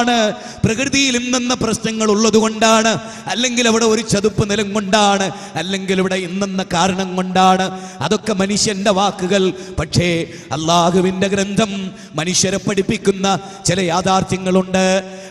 ആണ്. പ്രകൃതിയിൽ ഇന്നെന്ന പ്രശ്നങ്ങൾ ഉള്ളത് കൊണ്ടാണ് അല്ലെങ്കിൽ അവിടെ ഒരു ചതുപ്പ് നിലം കൊണ്ടാണ്. അല്ലെങ്കിൽ ഇവിടെ ഇന്നെന്ന കാരണം കൊണ്ടാണ്. അതൊക്കെ മനുഷ്യന്റെ വാക്കുകൾ. പക്ഷേ അള്ളാഹുവിന്റെ ഗ്രന്ഥം മനുഷ്യരെ പഠിപ്പിക്കുന്ന ചില യാഥാർത്ഥ്യങ്ങളുണ്ട്.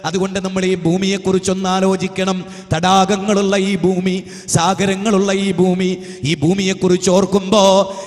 അതുകൊണ്ട് നമ്മൾ ഈ ഭൂമിയെ കുറിച്ചൊന്ന് ആലോചിക്കണം. തടാകങ്ങളുള്ള ഈ ഭൂമി സാഗരങ്ങളുള്ള ഈ ഭൂമി ഈ ഭൂമിയെക്കുറിച്ച് ഓർക്കുമ്പോൾ ഓർക്കുമ്പോ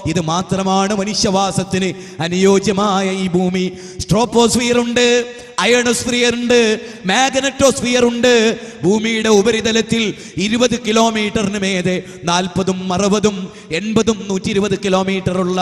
ഇത് മാത്രമാണ് മനുഷ്യവാസത്തിന് അനുയോജ്യമായ ഈ ഭൂമി. സ്ട്രോപ്പോസ്ഫിയർ ഉണ്ട് അയണോസ്ഫിയർ ഉണ്ട് മാഗ്നറ്റോസ്ഫിയർ ഉണ്ട്. ഭൂമിയുടെ ഉപരിതലത്തിൽ ഇരുപത് കിലോമീറ്ററിന് മേതെ നാൽപ്പതും അറുപതും എൺപതും നൂറ്റി ഇരുപത് കിലോമീറ്റർ ഉള്ള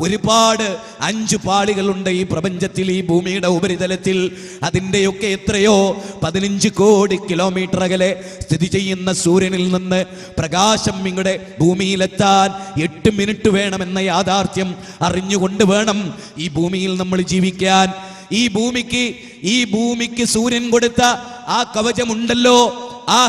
ഒരുപാട് അഞ്ചു പാളികളുണ്ട് ഈ പ്രപഞ്ചത്തിൽ ഈ ഭൂമിയുടെ ഉപരിതലത്തിൽ. അതിന്റെയൊക്കെ എത്രയോ പതിനഞ്ച് കോടി കിലോമീറ്റർ അകലെ സ്ഥിതി ചെയ്യുന്ന സൂര്യനിൽ നിന്ന് പ്രകാശം ഇങ്ങടെ ഭൂമിയിലെത്താൻ എട്ട് മിനിറ്റ് വേണമെന്ന യാഥാർത്ഥ്യം അറിഞ്ഞുകൊണ്ട് വേണം ഈ ഭൂമിയിൽ നമ്മൾ ജീവിക്കാൻ. ഈ ഭൂമിക്ക് ഈ ഭൂമിക്ക് സൂര്യൻ കൊടുത്ത ആ കവചമുണ്ടല്ലോ ആ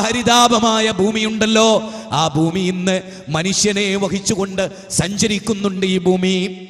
ഹരിതാപമായ ഭൂമിയുണ്ടല്ലോ. ആ ഭൂമി ഇന്ന് മനുഷ്യനെ വഹിച്ചുകൊണ്ട് സഞ്ചരിക്കുന്നുണ്ട് ഈ ഭൂമി.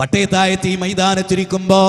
പട്ടയത്തായത്തി ഈ മൈതാനത്തിരിക്കുമ്പോ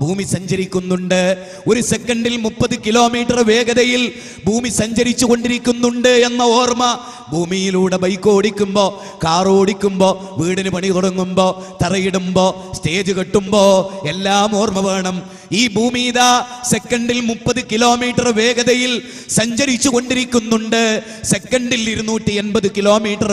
ഭൂമി സഞ്ചരിക്കുന്നുണ്ട്. ഒരു സെക്കൻഡിൽ മുപ്പത് കിലോമീറ്റർ വേഗതയിൽ ഭൂമി സഞ്ചരിച്ചു കൊണ്ടിരിക്കുന്നുണ്ട് എന്ന ഓർമ്മ ഭൂമിയിലൂടെ ബൈക്ക് ഓടിക്കുമ്പോൾ കാർ ഓടിക്കുമ്പോൾ വീടിന് പണി തുടങ്ങുമ്പോൾ തറയിടുമ്പോൾ സ്റ്റേജ് കെട്ടുമ്പോൾ എല്ലാം ഓർമ്മ വേണം. ഈ ഭൂമി ഇതാ സെക്കൻഡിൽ മുപ്പത് കിലോമീറ്റർ വേഗതയിൽ സഞ്ചരിച്ചു കൊണ്ടിരിക്കുന്നുണ്ട്. സെക്കൻഡിൽ ഇരുന്നൂറ്റി എൺപത് കിലോമീറ്റർ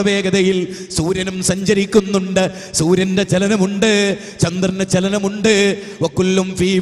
വേഗതയിൽ സൂര്യനും സഞ്ചരിക്കുന്നുണ്ട്. സൂര്യന്റെ ചലനമുണ്ട് ചന്ദ്രന്റെ ചലനമുണ്ട്. വക്കുല്ലും ഫീ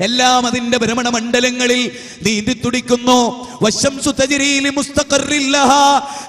എല്ലാം അതിന്റെ ഭ്രമണ മണ്ഡലങ്ങളിൽ നീന്തി തുടിക്കുന്നു. വശംസു തജരിയിൽ മുസ്തഖറില്ലഹ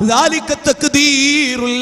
ദാലിക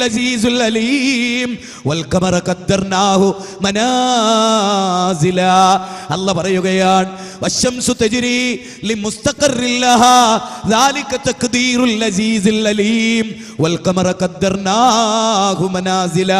العزيز العليم والقمر قدرناه منازل അല്ല പറയുകയാണ് വശംസു തജ്രി ലിമുസ്തഖറിൽ ലഹാ ذلك تقدير العزيز العليم والقمر قدرناه منازل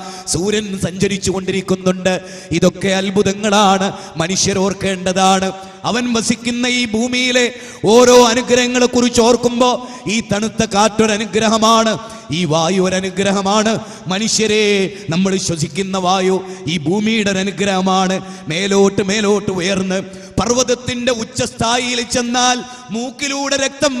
സൂര്യൻ സഞ്ചരിച്ചു കൊണ്ടിരിക്കുന്നുണ്ട് ഇതൊക്കെ അത്ഭുതങ്ങളാണ് മനുഷ്യർ ഓർക്കേണ്ടതാണ് അവൻ വസിക്കുന്ന ഈ ഭൂമിയിലെ ഓരോ അനുഗ്രഹങ്ങളെ കുറിച്ച് ഓർക്കുമ്പോൾ ഈ തണുത്ത കാറ്റൊരനുഗ്രഹമാണ് ഈ വായു ഒരു അനുഗ്രഹമാണ് മനുഷ്യരെ നമ്മൾ ശ്വസിക്കുന്ന വായു ഈ ഭൂമിയുടെ ഒരു അനുഗ്രഹമാണ് മേലോട്ട് മേലോട്ട് ഉയർന്ന് പർവതത്തിന്റെ ഉച്ചസ്ഥായിയിൽ ചെന്നാൽ മൂക്കിലൂടെ രക്തം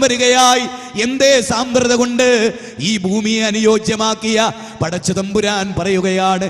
വരികയായി. എന്തേ സാന്ദ്രത കൊണ്ട് ഈ ഭൂമിയെ അനുയോജ്യമാക്കിയ പടച്ചു തമ്പുരാൻ പറയുകയാണ്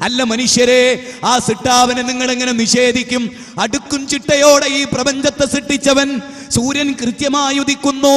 അല്ല മനുഷ്യരെ ആ സിട്ടാവനെ നിങ്ങൾ എങ്ങനെ നിഷേധിക്കും? അടുക്കും ചിട്ടയോടെ ഈ പ്രപഞ്ചത്തെ സൃഷ്ടിച്ചവൻ സൂര്യൻ കൃത്യമായി ഉദിക്കുന്നു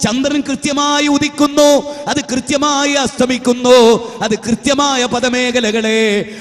ചന്ദ്രൻ കൃത്യമായി ഉദിക്കുന്നു അത് കൃത്യമായി അസ്തമിക്കുന്നു അത് കൃത്യമായ പദമേഖലകളെ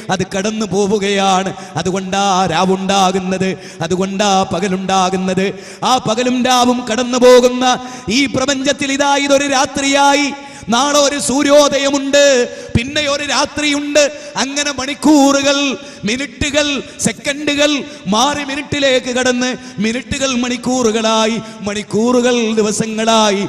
അത് കടന്നു പോവുകയാണ് അതുകൊണ്ടാ രാവുണ്ടാകുന്നത് അതുകൊണ്ടാ പകലുണ്ടാകുന്നത്. ആ പകലും രാവും കടന്നു പോകുന്ന ഈ പ്രപഞ്ചത്തിൽ ഇതാ ഇതൊരു രാത്രിയായി. നാളെ ഒരു സൂര്യോദയമുണ്ട്. പിന്നെ ഒരു രാത്രിയുണ്ട്. അങ്ങനെ മണിക്കൂറുകൾ മിനിറ്റുകൾ സെക്കൻഡുകൾ മാറി മിനിറ്റിലേക്ക് കടന്ന് മിനിറ്റുകൾ മണിക്കൂറുകളായി മണിക്കൂറുകൾ ദിവസങ്ങളായി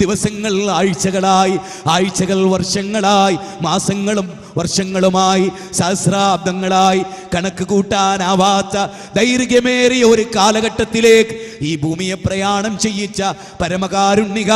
ദിവസങ്ങൾ ആഴ്ചകളായി ആഴ്ചകൾ വർഷങ്ങളായി മാസങ്ങളും വർഷങ്ങളുമായി സഹസ്രാബ്ദങ്ങളായി കണക്ക് കൂട്ടാനാവാത്ത ദൈർഘ്യമേറിയ ഒരു കാലഘട്ടത്തിലേക്ക് ഈ ഭൂമിയെ പ്രയാണം ചെയ്യിച്ച പരമകാരുണ്ണിക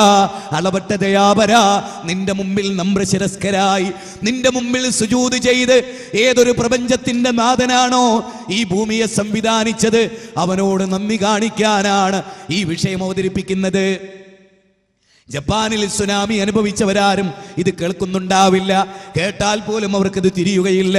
അളവട്ട ദയാപര നിന്റെ മുമ്പിൽ നമ്രശിരസ്കരായി നിന്റെ മുമ്പിൽ സുജൂത് ചെയ്ത് ഏതൊരു പ്രപഞ്ചത്തിന്റെ നാഥനാണോ ഈ ഭൂമിയെ സംവിധാനിച്ചത് അവനോട് നന്ദി കാണിക്കാനാണ് ഈ വിഷയം അവതരിപ്പിക്കുന്നത്. ജപ്പാനിൽ സുനാമി അനുഭവിച്ചവരാരും ഇത് കേൾക്കുന്നുണ്ടാവില്ല. കേട്ടാൽ പോലും അവർക്കിത് തിരിയുകയില്ല.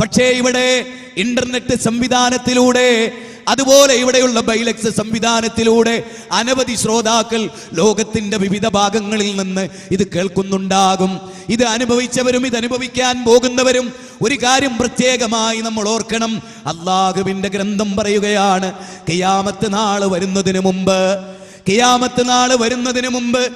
പക്ഷേ ഇവിടെ ഇന്റർനെറ്റ് സംവിധാനത്തിലൂടെ അതുപോലെ ഇവിടെയുള്ള ബൈലക്സ് സംവിധാനത്തിലൂടെ അനവധി ശ്രോതാക്കൾ ലോകത്തിന്റെ വിവിധ ഭാഗങ്ങളിൽ നിന്ന് ഇത് കേൾക്കുന്നുണ്ടാകും. ഇത് അനുഭവിച്ചവരും ഇത് അനുഭവിക്കാൻ പോകുന്നവരും ഒരു കാര്യം പ്രത്യേകമായി നമ്മൾ ഓർക്കണം. അള്ളാഹുവിന്റെ ഗ്രന്ഥം പറയുകയാണ് കിയാമത്ത് നാൾ വരുന്നതിന് മുമ്പ് കിയാമത്ത് നാൾ വരുന്നതിന് മുമ്പ്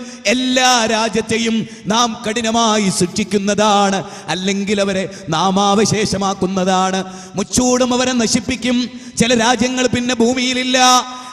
എല്ലാ രാജ്യത്തെയും നാം കഠിനമായി ശിക്ഷിക്കുന്നതാണ് അല്ലെങ്കിൽ അവരെ നാമാവശേഷമാക്കുന്നതാണ് മുച്ചൂടും അവരെ നശിപ്പിക്കും. ചില രാജ്യങ്ങൾ പിന്നെ ഭൂമിയിലില്ല.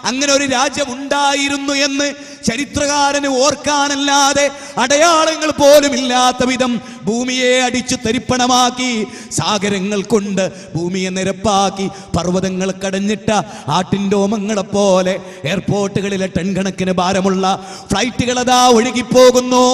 അങ്ങനെ ഒരു രാജ്യം ഉണ്ടായിരുന്നു എന്ന് ചരിത്രകാരന് ഓർക്കാനല്ലാതെ അടയാളങ്ങൾ പോലും ഇല്ലാത്ത വിധം ഭൂമിയെ അടിച്ചു തരിപ്പണമാക്കി സാഗരങ്ങൾ കൊണ്ട് ഭൂമിയെ നിരപ്പാക്കി പർവതങ്ങൾ കടഞ്ഞിട്ട ആട്ടിൻഡോമങ്ങളെ പോലെ എയർപോർട്ടുകളിലെ ടൺ കണക്കിന് ഭാരമുള്ള ഫ്ലൈറ്റുകൾ അതാ ഒഴുകിപ്പോകുന്നു.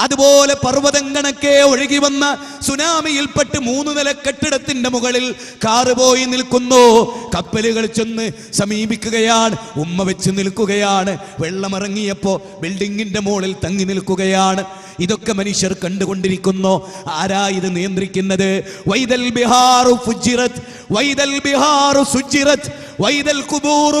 അതുപോലെ പർവതം കണക്കെ ഒഴുകി വന്ന സുനാമിയിൽപ്പെട്ട് മൂന്ന് നില കെട്ടിടത്തിന്റെ മുകളിൽ കാറ് പോയി നിൽക്കുന്നു. കപ്പലുകൾ ചെന്ന് സമീപിക്കുകയാണ്. ഉമ്മ വെച്ച് നിൽക്കുകയാണ്. വെള്ളമിറങ്ങിയപ്പോ ബിൽഡിങ്ങിന്റെ മുകളിൽ തങ്ങി നിൽക്കുകയാണ്. ഇതൊക്കെ മനുഷ്യർ കണ്ടുകൊണ്ടിരിക്കുന്നു. ആരാ ഇത് നിയന്ത്രിക്കുന്നത്? വൈദൽ ബിഹാറു ഫുജിറത്ത് വൈദൽ ബിഹാറു സുജിറത്ത് വൈദൽ കുബൂറു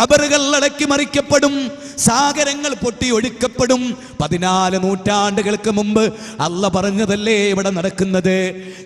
ഖബറുകൾ അടക്കി മറിക്കപ്പെടും. സാഗരങ്ങൾ പൊട്ടി ഒഴുക്കപ്പെടും. പതിനാല് നൂറ്റാണ്ടുകൾക്ക് മുമ്പ് അല്ല പറഞ്ഞതല്ലേ ഇവിടെ നടക്കുന്നത്.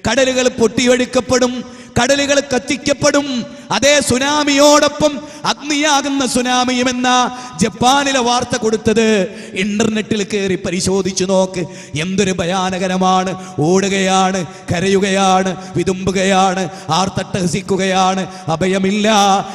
കടലുകൾ പൊട്ടിയൊഴുക്കപ്പെടും കടലുകൾ കത്തിക്കപ്പെടും. അതേ സുനാമിയോടൊപ്പം അഗ്നിയാകുന്ന സുനാമിയുമെന്ന ജപ്പാനിലെ വാർത്ത കൊടുത്തത്. ഇന്റർനെറ്റിൽ കയറി പരിശോധിച്ചു നോക്ക്. എന്തൊരു ഭയാനകരമാണ്. ഓടുകയാണ് കരയുകയാണ് വിതുമ്പുകയാണ് ആർത്തട്ടഹസിക്കുകയാണ് അഭയമില്ല.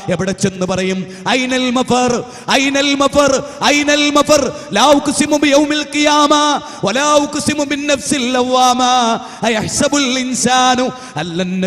എവിടെ ചെന്ന് പറയും? ഐനൽ മഫർ ഐനൽ മഫർ ഐനൽ മഫർ. ലാ ഉഖ്സിമു ബിയൗമിൽ ഖിയാമ നഫ്സിൽ അയഹ്സബുൽ ഇൻസാനു അല്ലൻ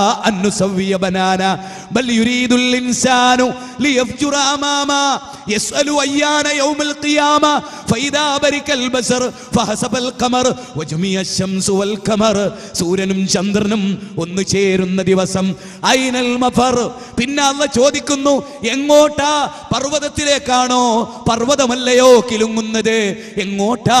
സൂര്യനും ചന്ദ്രനും ഒന്നു ചേരുന്ന ദിവസം. ഐനൽ മഫർ. പിന്നെ അല്ല ചോദിക്കുന്നു എങ്ങോട്ടാ പർവതത്തിലേക്കാണോ? പർവതമല്ലയോ കിലുങ്ങുന്നത്? എങ്ങോട്ടാ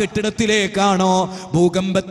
കെട്ടിടത്തിലേക്കാണോ?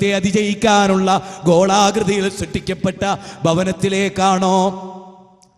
ഭൂകമ്പത്തെ അതിജയിക്കാനുള്ള ഗോളാകൃതിയിൽ സൃഷ്ടിക്കപ്പെട്ട ഭവനത്തിലേക്കാണോ?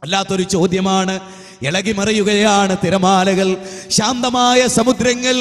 അല്ലാത്തൊരു ചോദ്യമാണ്. ഇളകി മറിയുകയാണ് തിരമാലകൾ. ശാന്തമായ സമുദ്രങ്ങൾ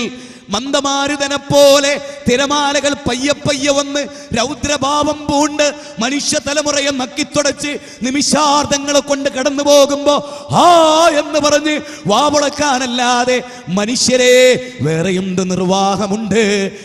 മന്ദമാരുതനെ പോലെ തിരമാലകൾ പയ്യെ പയ്യെ വന്ന് രൗദ്രഭാവം പൂണ്ട് മനുഷ്യ തലമുറയെ നക്കിത്തുടച്ച് നിമിഷാർദ്ധങ്ങളെ കൊണ്ട് കടന്നു പോകുമ്പോ ആ എന്ന് പറഞ്ഞ് വാവുളക്കാനല്ലാതെ മനുഷ്യരെ വേറെ എന്ത് നിർവാഹമുണ്ട്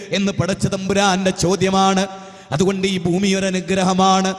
എന്ന് പടച്ച തമ്പുരാന്റെ ചോദ്യമാണ്. അതുകൊണ്ട് ഈ ഭൂമി ഒരു അനുഗ്രഹമാണ്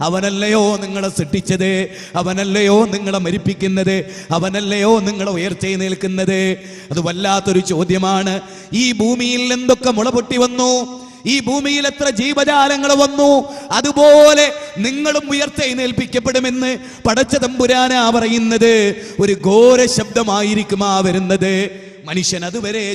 അവനല്ലയോ നിങ്ങളെ സൃഷ്ടിച്ചത്? അവനല്ലയോ നിങ്ങളെ മരിപ്പിക്കുന്നത്? അവനല്ലയോ നിങ്ങളെ ഉയർച്ചെഴുന്നേൽക്കുന്നത് അത് വല്ലാത്തൊരു ചോദ്യമാണ്. ഈ ഭൂമിയിൽ എന്തൊക്കെ മുളപൊട്ടി വന്നു? ഈ ഭൂമിയിൽ എത്ര ജീവജാലങ്ങൾ വന്നു? അതുപോലെ നിങ്ങളും ഉയർത്തെഴുന്നേൽപ്പിക്കപ്പെടുമെന്ന് പടച്ച തമ്പുരാനാ പറയുന്നത്. ഒരു ഘോര ശബ്ദമായിരിക്കും ആ വരുന്നത്. മനുഷ്യൻ അതുവരെ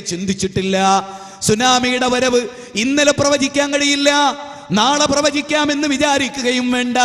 ചിന്തിച്ചിട്ടില്ല. സുനാമിയുടെ വരവ് ഇന്നലെ പ്രവചിക്കാൻ കഴിയില്ല. നാളെ പ്രവചിക്കാമെന്ന് വിചാരിക്കുകയും വേണ്ട.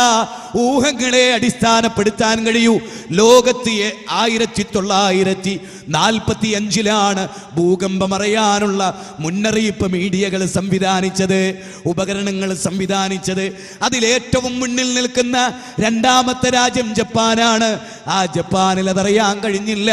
ഊഹങ്ങളെ അടിസ്ഥാനപ്പെടുത്താൻ കഴിയൂ. ലോകത്ത് എ- ആയിരത്തി തൊള്ളായിരത്തി നാൽപ്പത്തി അഞ്ചിലാണ് ഭൂകമ്പം അറിയാനുള്ള മുന്നറിയിപ്പ് മീഡിയകൾ സംവിധാനിച്ചത് ഉപകരണങ്ങൾ സംവിധാനിച്ചത്. അതിലേറ്റവും മുന്നിൽ നിൽക്കുന്ന രണ്ടാമത്തെ രാജ്യം ജപ്പാനാണ്. ആ ജപ്പാനിൽ അതറിയാൻ കഴിഞ്ഞില്ല.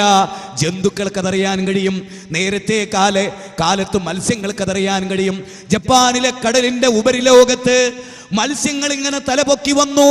ജന്തുക്കൾക്ക് അതറിയാൻ കഴിയും. നേരത്തെ കാല കാലത്ത് മത്സ്യങ്ങൾക്ക് അതറിയാൻ കഴിയും. ജപ്പാനിലെ കടലിന്റെ ഉപരിലോകത്ത് മത്സ്യങ്ങൾ ഇങ്ങനെ തലപൊക്കി വന്നു.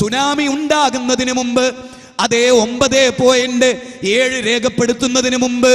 സുനാമി ഉണ്ടാകുന്നതിന് മുമ്പ് അതേ ഒമ്പത് പോയിന്റ് ഏഴ് രേഖപ്പെടുത്തുന്നതിന് മുമ്പ്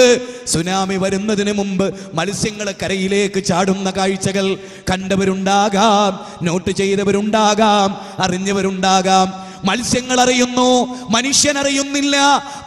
സുനാമി വരുന്നതിന് മുമ്പ് മത്സ്യങ്ങൾ കരയിലേക്ക് ചാടുന്ന കാഴ്ചകൾ കണ്ടവരുണ്ടാകാം നോട്ട് ചെയ്തവരുണ്ടാകാം അറിഞ്ഞവരുണ്ടാകാം. മത്സ്യങ്ങൾ അറിയുന്നു മനുഷ്യൻ അറിയുന്നില്ല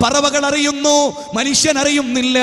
പറവകൾ അറിയുന്നു മനുഷ്യൻ അറിയുന്നില്ല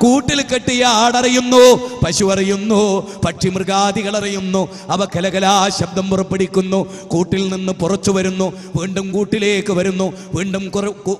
കൂട്ടിൽ കെട്ടിയ ആടറിയുന്നു പശു അറിയുന്നു പക്ഷി പക്ഷിമൃഗാദികൾ അറിയുന്നു അവ കലകലാ ശബ്ദം പുറപ്പെടുവിക്കുന്നു കൂട്ടിൽ നിന്ന് പുറത്തു വരുന്നു വീണ്ടും കൂട്ടിലേക്ക് വരുന്നു വീണ്ടും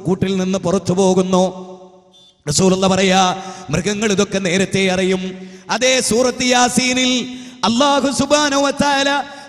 കൂട്ടിൽ നിന്ന് പുറത്തു പോകുന്നു. റസൂലുള്ള പറയാ മൃഗങ്ങൾ ഇതൊക്കെ നേരത്തെ അറിയും. അതേ സൂറത്ത് യാസീനിൽ അള്ളാഹു സുബാനോ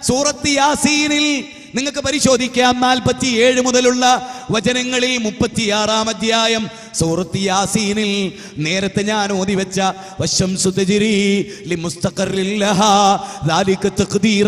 സൂറത്ത് യാസീനിൽ നിങ്ങൾക്ക് പരിശോധിക്കാം. നാൽപ്പത്തി ഏഴ് മുതലുള്ള വചനങ്ങളിൽ മുപ്പത്തിയാറാം അധ്യായം. സൂറത്ത് യാസീനിൽ നേരത്തെ ഞാൻ ഓതി വെച്ച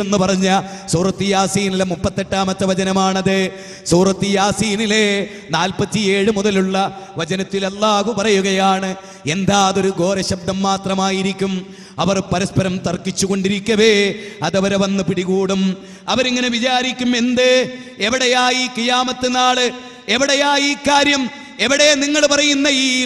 എന്ന് പറഞ്ഞ സൂറത്ത് യാസീനിലെ മുപ്പത്തെട്ടാമത്തെ വചനമാണത്. സൂറത്ത് യാസീനിലെ നാൽപ്പത്തിയേഴ് മുതലുള്ള വചനത്തിൽ അല്ലാഹു പറയുകയാണ് എന്താ അതൊരു ഘോരശബ്ദം മാത്രമായിരിക്കും? അവർ പരസ്പരം തർക്കിച്ചു കൊണ്ടിരിക്കവേ അതവരെ വന്ന് പിടികൂടും. അവരിങ്ങനെ വിചാരിക്കും എന്ത്? എവിടെയായി കിയാമത്ത് നാൾ? എവിടെയായി കാര്യം? എവിടെ നിങ്ങൾ പറയുന്ന ഈ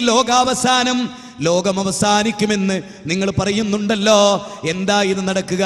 ലോകാവസാനം? ലോകം അവസാനിക്കുമെന്ന് നിങ്ങൾ പറയുന്നുണ്ടല്ലോ. എന്താ ഇത് നടക്കുക?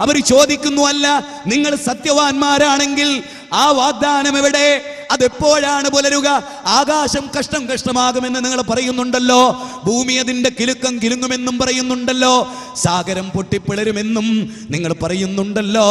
അവർ ചോദിക്കുന്നു അല്ല നിങ്ങൾ സത്യവാന്മാരാണെങ്കിൽ ആ വാഗ്ദാനം എവിടെ? അതെപ്പോഴാണ് പുലരുക? ആകാശം കഷ്ടം കഷ്ടമാകുമെന്ന് നിങ്ങൾ പറയുന്നുണ്ടല്ലോ. ഭൂമി അതിന്റെ കിലുക്കം കിലുങ്ങുമെന്നും പറയുന്നുണ്ടല്ലോ. സാഗരം പൊട്ടിപ്പിളരുമെന്നും നിങ്ങൾ പറയുന്നുണ്ടല്ലോ.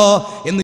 എന്ന്